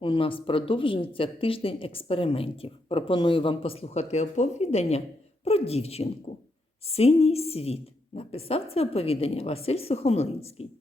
У нас продовжується тиждень експериментів. Пропоную вам послухати оповідання про дівчинку. Синій світ. Написав це оповідання Василь Сухомлинський.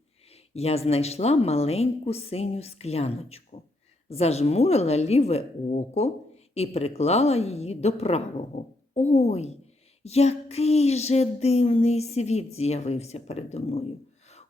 Я знайшла маленьку синю скляночку, зажмурила ліве око і приклала її до правого. Ой, який же дивний світ з'явився передо мною.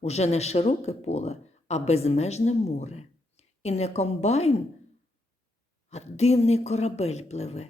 Уже не широке поле, а безмежне море. І не комбайн, а дивний корабель пливе.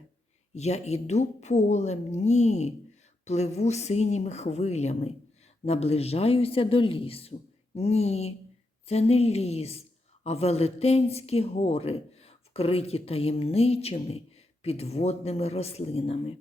Я іду полем, ні, пливу синіми хвилями, наближаюся до лісу. Ні, це не ліс, а велетенські гори, вкриті таємничими підводними рослинами.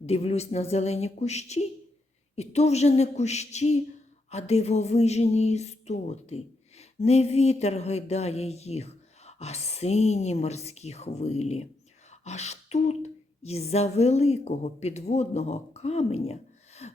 Дивлюсь на зелені кущі, і то вже не кущі, а дивовижні істоти. Не вітер гайдає їх, а сині морські хвилі. Аж тут із-за великого підводного каменя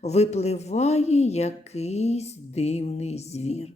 випливає якийсь дивний звір.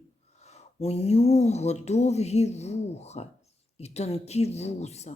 У нього довгі вуха і тонкі вуса,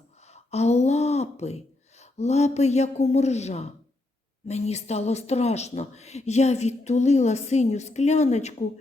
а лапи, лапи, як у моржа. Мені стало страшно. Я відтулила синю скляночку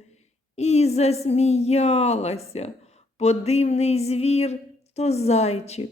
і засміялася. Подивний звір то зайчик,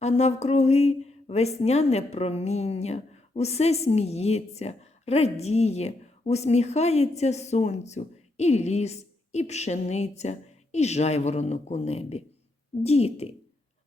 а навкруги весняне проміння, усе сміється, радіє, усміхається сонцю, і ліс, і пшениця, і жайворонок у небі. Діти,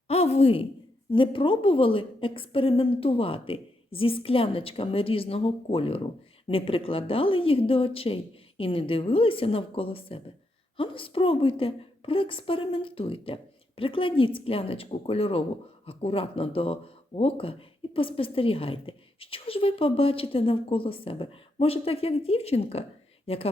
а ви не пробували експериментувати зі скляночками різного кольору, не прикладали їх до очей і не дивилися навколо себе? Ану, спробуйте, проекспериментуйте. Прикладіть скляночку кольорову акуратно до ока і поспостерігайте, що ж ви побачите навколо себе. Може, так як дівчинка, яка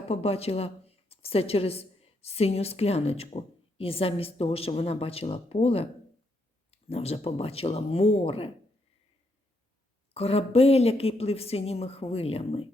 побачила все через синю скляночку, і замість того, що вона бачила поле, вона вже побачила море, корабель, який плив синіми хвилями,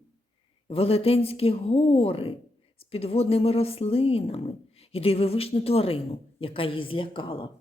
велетенські гори з підводними рослинами і дивовижну тварину, яка її злякала.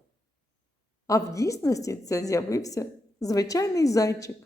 А в дійсності це з'явився звичайний зайчик.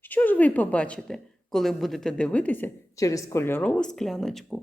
Що ж ви побачите, коли будете дивитися через кольорову скляночку?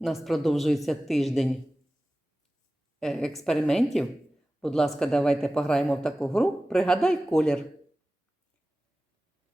У нас продовжується тиждень е, експериментів. Будь ласка, давайте пограємо в таку гру. Пригадай колір.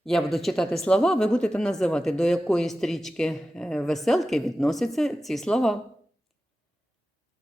Я буду читати слова, ви будете називати, до якої стрічки е, веселки відносяться ці слова.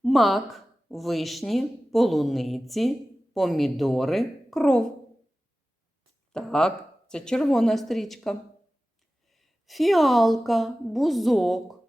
Мак, вишні, полуниці, помідори, кров. Так, це червона стрічка. Фіалка, бузок,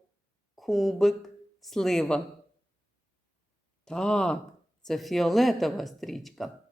кубик, слива. Так, це фіолетова стрічка.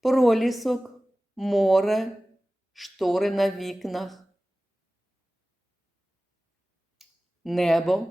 Пролісок, море, штори на вікнах. Небо.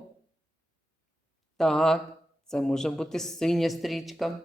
Так, це може бути синя стрічка.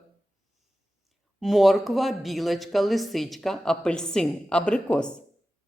Морква, білочка, лисичка, апельсин, абрикос.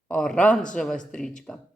Оранжева стрічка.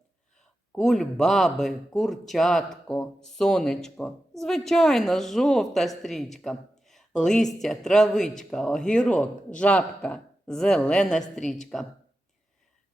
Кульбаби, курчатко, сонечко. Звичайна жовта стрічка. Листя, травичка, огірок, жабка, зелена стрічка.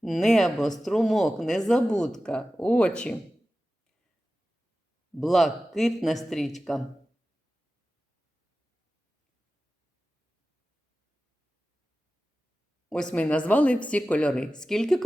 Небо, струмок, незабудка, очі. Блакитна стрічка. Ось ми назвали всі кольори. Скільки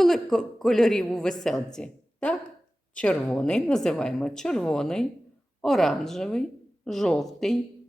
кольорів у веселці? Так? Червоний називаємо червоний, оранжевий, жовтий,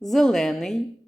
зелений,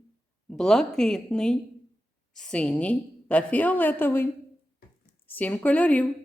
блакитний, синій та фіолетовий. Сім кольорів.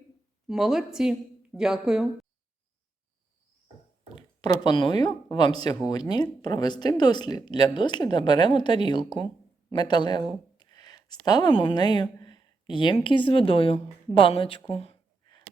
Молодці. Дякую. Пропоную вам сьогодні провести дослід. Для досліду беремо тарілку металеву, ставимо в неї ємкість з водою, баночку,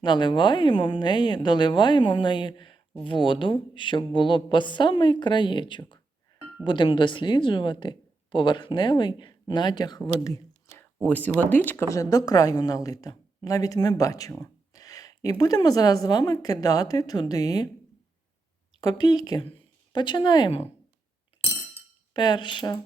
наливаємо в неї, доливаємо в неї воду, щоб було по самий краєчок. Будемо досліджувати поверхневий натяг води. Ось водичка вже до краю налита. Навіть ми бачимо. І будемо зараз з вами кидати туди копійки. Починаємо. Перша,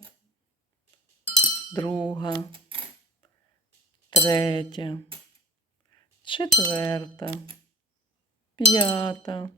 друга, третя, четверта, п'ята,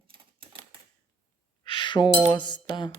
шоста,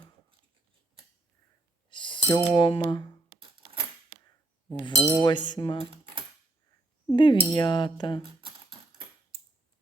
сьома, восьма, дев'ята,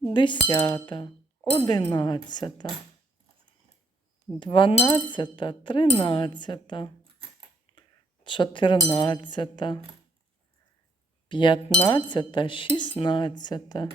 десята, одинадцята, дванадцята, тринадцята, чотирнадцята, п'ятнадцята, шістнадцята,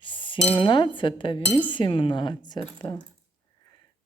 сімнадцята, вісімнадцята,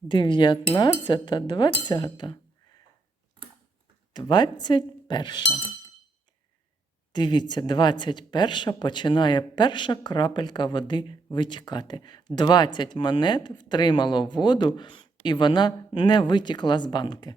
дев'ятнадцята, двадцята, двадцять перша. Дивіться, 21 починає перша крапелька води витікати. 20 монет втримало воду, і вона не витікла з банки.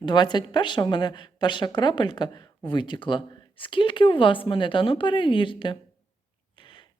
21 в мене перша крапелька витікла. Скільки у вас монет? Ану перевірте.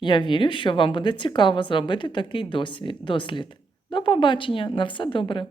Я вірю, що вам буде цікаво зробити такий дослід. До побачення, на все добре.